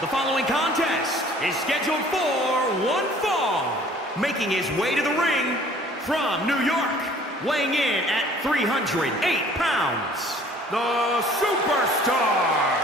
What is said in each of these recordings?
The following contest is scheduled for one fall. Making his way to the ring from New York, weighing in at 308 pounds, the Superstar.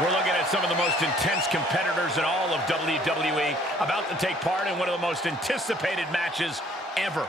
We're looking at some of the most intense competitors in all of WWE about to take part in one of the most anticipated matches ever.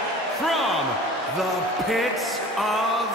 from the pits of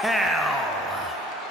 hell,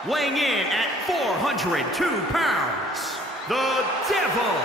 weighing in at 402 pounds, the Devil.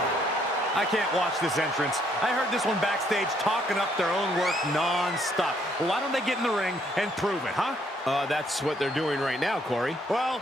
I can't watch this entrance. I heard this one backstage talking up their own work non-stop. Well, why don't they get in the ring and prove it, huh? Uh, that's what they're doing right now, Corey. Well,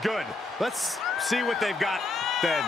good. Let's see what they've got then.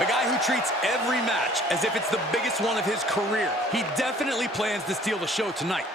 A guy who treats every match as if it's the biggest one of his career. He definitely plans to steal the show tonight.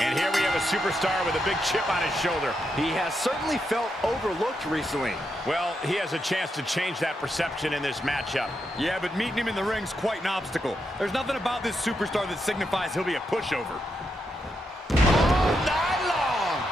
And here we have a superstar with a big chip on his shoulder. He has certainly felt overlooked recently. Well, he has a chance to change that perception in this matchup. Yeah, but meeting him in the ring's quite an obstacle. There's nothing about this superstar that signifies he'll be a pushover. All night long.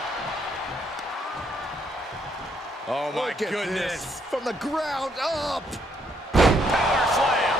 Oh, my Look at goodness. this. From the ground up. Power slam.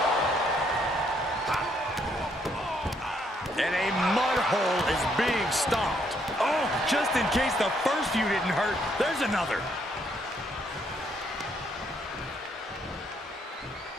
And a mud hole is being stomped. Oh, just in case the first few didn't hurt, there's another.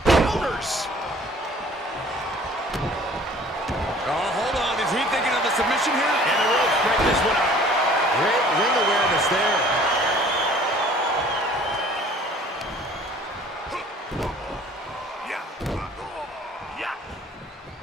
Counters. Oh, hold on. Is he thinking of a submission here? And the ropes break this one up. Great ring awareness there.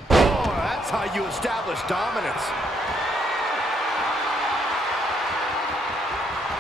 Oh, that's how you establish dominance.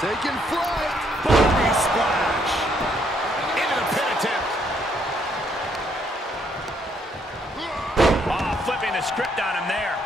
Taking flight. Body splash. Into the pin attempt. Oh, flipping the script on him there.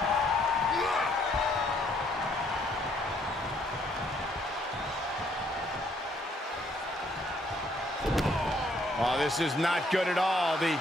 Oh, this is not good at all. The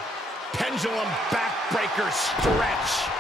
pendulum backbreaker stretch.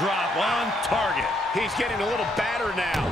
Drop on target. He's getting a little battered now.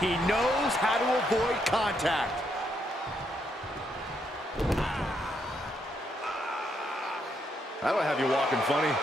he knows how to avoid contact. I don't have you walking funny.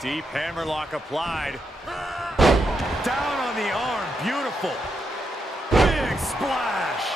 Deep hammerlock applied. Down on the arm. Beautiful. Big splash.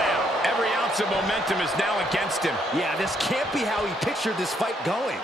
Ounce of momentum is now against him. Yeah, this can't be how he pictured this fight going.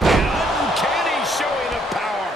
An uncanny showing of power.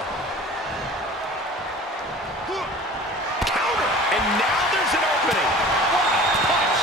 Counter. And now there's an opening. What a punch.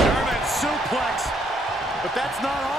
German suplex. But that's not all.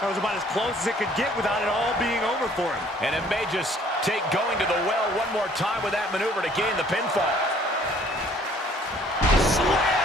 That was about as close as it could get without it all being over for him. And it may just take going to the well one more time with that maneuver to gain the pinfall. Slam.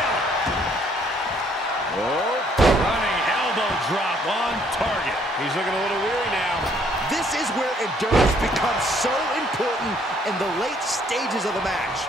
Oh, running elbow drop on target. He's looking a little weary now. This is where endurance becomes so important in the late stages of the match.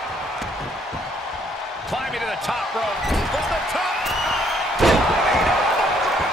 Climbing to the top rope. From the top.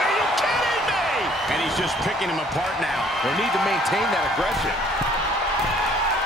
Are you kidding me? And he's just picking him apart now. They need to maintain that aggression.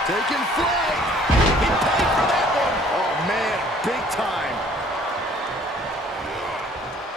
Taking flight. He paid for that one. Oh, man, big time.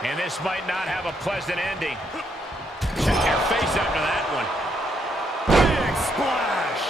And this might not have a pleasant ending. Check your face after that one. Big splash.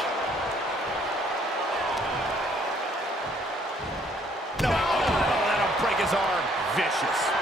No, oh, oh that'll break his arm. Vicious.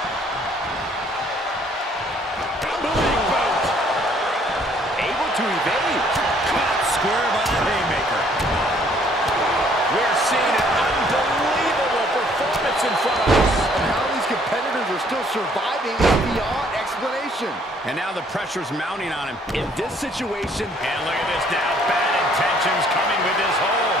Surviving is beyond explanation. And now the pressure's mounting on him. In this situation, And look at this now. Bad intentions coming with this hold.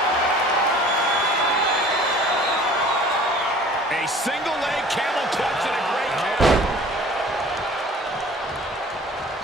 A single leg camel clutch and a great counter.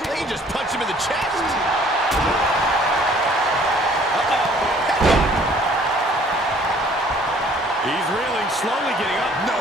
They can just punch him in the chest. He's reeling, slowly getting up. no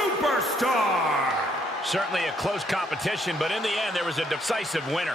Superstar. Certainly a close competition, but in the end, there was a decisive winner.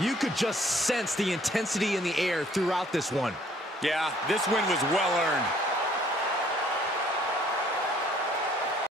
You could just sense the intensity in the air throughout this one. Yeah, this win was well earned.